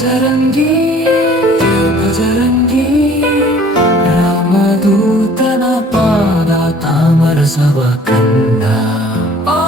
ಭಜರಂಗಿ ಜೈ ಭಜರಂಗಿ, ರಾಮದೂತನ ಪಾದ ತಾಮರಸವ ಕಂಡ ಆ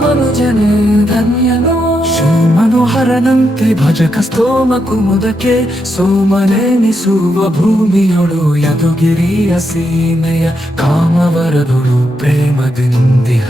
ಮನುಜನೇ ಧನ್ಯನು ಶ್ರೀ ಮನೋಹರನಂತೆ ಭಜಕ ಸ್ತೋಮ ಕುಮುದಕ್ಕೆ ಸೋಮನೆನಿಸುವ ಭೂಮಿಯೊಳು ಯದುಗಿರಿಯ ಸೀಮೆಯ ಕಾಮವರದೊಳು ಪ್ರೇಮದಿಂದಿಹ.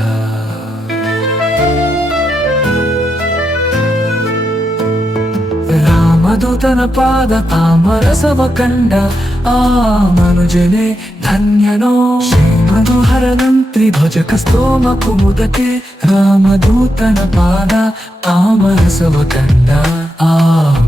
ರಾಮದೂತನ ಪಾದ ತಾಮರಸವ ಕಂಡ, ಆ ಮನುಜನೆ ಧನ್ಯನೋ. ಶ್ರೀ ಮನೋಹರನಂತ್ರಿ ಭಜಕ ಸ್ತೋಮ ಕುಮುದಕ್ಕೆ ರಾಮದೂತನ ಪಾದ ತಾಮರಸವ ಕಂಡ, ಆ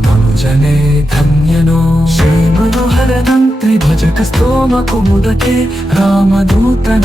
ಮನುಜನೆ ಧನ್ಯನೋ. ಶ್ರೀ ಮನೋಹರನಂತ್ರಿ ಭಜಕ ಸ್ತೋಮ ಕುಮುದಕ್ಕೆ ರಾಮದೂತನ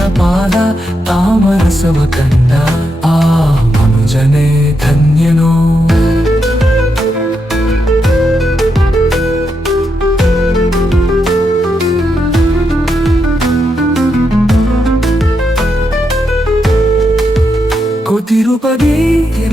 ಕುತಿರುಪದಿ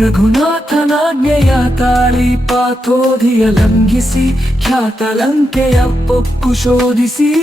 ರಘುನಾಥನಾಜ್ಞೆಯ ತಾಳಿ ಪಾತೋಧಿಯ ಲಂಘಿಸಿ, ಖ್ಯಾತ ಲಂಕೆಯ ಪೊಕ್ಕು ಶೋಧಿಸಿ,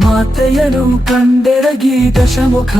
ಮಾತೆಯನು ಕಂಡೆರಗಿ ದಶಮುಖ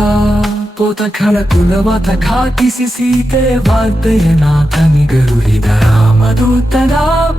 ಪೋತ ಖಳ ಕುಲವತ ಖಾಕಿಸಿ ಸೀತೆ ವಾರ್ತೆಯನಾಥನಿಗರುಹಿದ ರಾಮದೂತನ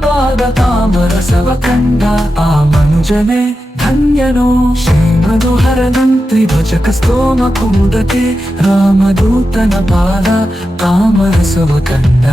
ಪಾದ ತಾಮರಸವ ಕಂಡ ಆ ಮನುಜನೆ ಧನ್ಯನೋ. ಶ್ರೀ ಮನೋಹರನಂತ್ರಿ ಭಜಕ ಸ್ತೋಮ ಕುಮುದಕ್ಕೆ ರಾಮದೂತನ ಪಾದ ತಾಮರಸವ ಕಂಡ.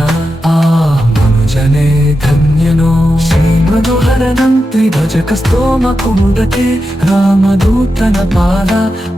ಆ ಮನುಜನೆ ಧನ್ಯನೋ. ಶ್ರೀ ಮನೋಹರನಂತ್ರಿ ಭಜಕ ಸ್ತೋಮ ಕುಮುದಕ್ಕೆ ರಾಮದೂತನ ಪಾದ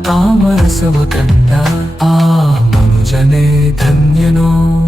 ತಾಮರಸವ ಕಂಡ. ಆ ಮನುಜನೆ ಧನ್ಯನೋ.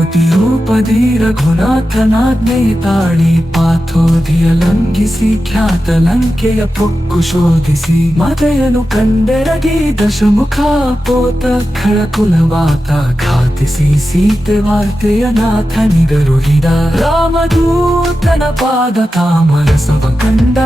ಕೋಟಿ ರೂಪದಿ ರಘುನಾಥನಾಜ್ಞೆ ತಾಳಿ ಪಾಥೋಧಿಯ ಲಂಘಿಸಿ ಖ್ಯಾತ ಲಂಕೆಯ ಪೊಕ್ಕು ಶೋಧಿಸಿ ಮತೆಯನು ಕಂಡೆರಗಿ ದಶಮುಖ ಪೋತ ಖಳಕುಲವಾತ ಘಾತಿಸಿ ಸೀತೆ ವಾರ್ತೆಯ ನಾಥನಿಗರುಹಿದ ರಾಮದೂತನ ಪಾದ ತಾಮರಸವ ಕಂಡ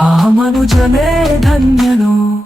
ಆ ಮನುಜನೇ ಧನ್ಯನು.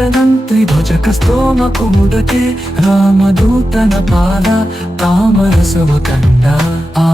ಮನೋಹರನಂತ್ರಿ ಭಜಕ ಸ್ತೋಮ ಕುಮುದಕ್ಕೆ ರಾಮದೂತನ ಪಾದ ತಾಮರಸವ ಕಂಡ ಆ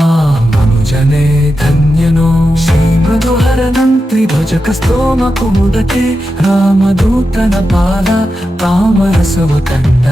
ಮನುಜನೇ ಧನ್ಯನೋ. ಶ್ರೀ ಮನೋಹರನಂತ್ರಿ ಭಜಕ ಸ್ತೋಮ ಕುಮುದಕ್ಕೆ ರಾಮದೂತನ ಪಾದ ತಾಮರಸವ ಕಂಡ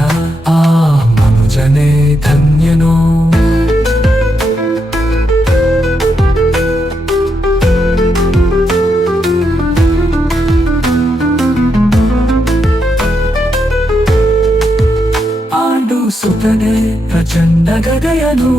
ಸುತನೆ ಪ್ರಚಂಡ ಗದೆಯನು.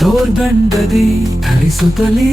ದೋರ್ದಂಡದಿ ಧರಿಸುತ್ತಲೀ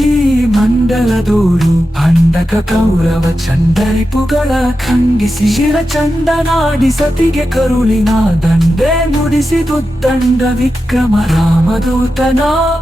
ದೂರು. ಅಂಡಕ ಕೌರವ ಚಂಡರಿಪುಗಳ ಖಂಡಿಸಿ ಶಿರ ಚಂಡನಾಡಿ ಸತಿಗೆ ಕರುಳಿನ ದಂಡೆ ಮುಡಿಸಿ ದಂಡ ವಿಕ್ರಮ ರಾಮದೂತನ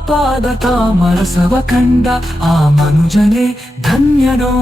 ಪಾದ ತಾಮರಸವ ಕಂಡ ಆ ಮನುಜನೆ ಧನ್ಯನೋ.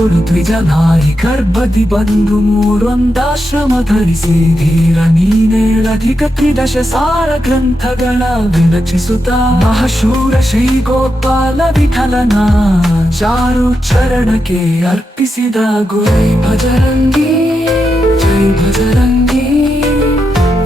ದಾರುಣಿಯೊಳು ದ್ವಿಜನಾಯಿ ಗರ್ಭದಿ ಬಂದು ಮೂರೊಂದಾಶ್ರಮ ಧರಿಸಿ ಧೀರ ನೀನೇಳಧಿಕ ತ್ರಿದಶ ಸಾರ ಗ್ರಂಥಗಳ ವಿರಚಿಸುತ್ತ ಮಹಶೂರ ಶ್ರೀ ಗೋಪಾಲ ವಿಠಲನ ಚಾರು ಚರಣಕ್ಕೆ ಅರ್ಪಿಸಿದ ಗುರೈ ಭಜರಂಗಿ, ಜೈ ಭಜರಂಗಿ.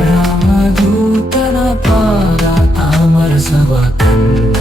ರಾಮದೂತನ ಪಾದ ತಾಮರಸವ ಕಂಡ